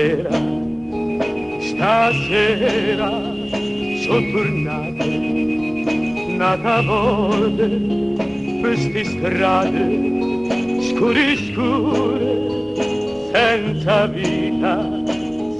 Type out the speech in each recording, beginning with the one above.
stasera, stasera sono tornate nata volta queste strade scuri scure senza vita,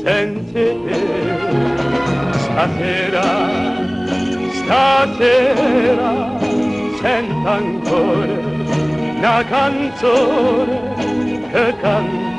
senza te. Stasera, stasera sento ancora una canzone che canta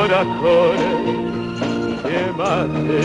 corazones quemaste.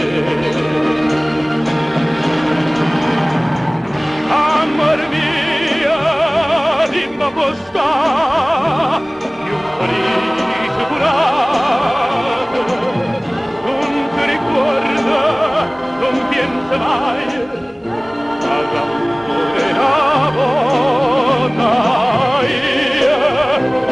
Amor mío, dimma.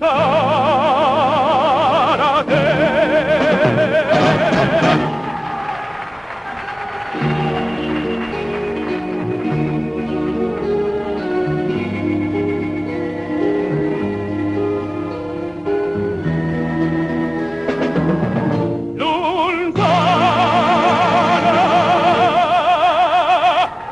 oh